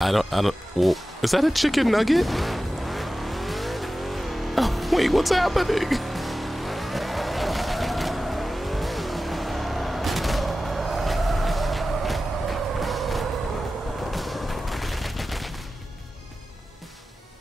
I don't, I don't, well, is that a chicken nugget? Oh, wait, what's happening?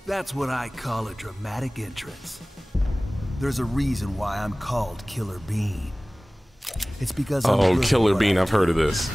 That's what I call a dramatic entrance. There's a reason why I'm called Killer Bean. It's because I'm Oh, Killer Bean, I've heard of this.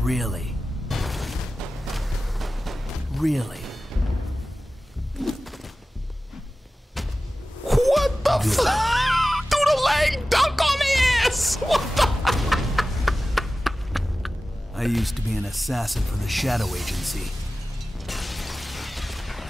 Really? Really? What the fuck? Through the leg, dunk on the ass! What the? I used to be an assassin for the Shadow Agency.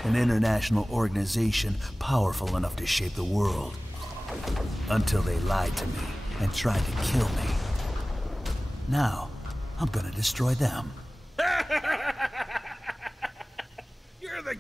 An international organization powerful enough to shape the world. Until they lied to me and tried to kill me. Now, I'm gonna destroy them.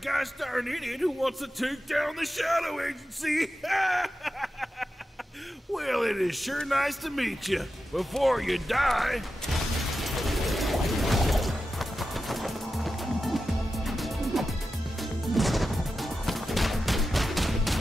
Gosh darn idiot who wants to take down the Shadow Agency. well, it is sure nice to meet you. Before you die.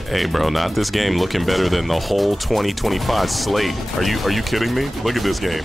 Hey, bro, not this game looking better than the whole 2025 slate. Are you are you kidding me? Look at this game.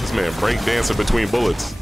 This man break dancing between bullets.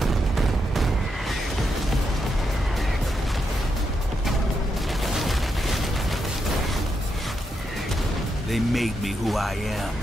They made me who I am,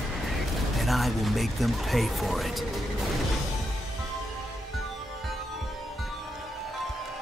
and I will make them pay for it.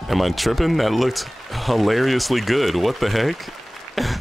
Am I tripping? That looked hilariously good. What the heck?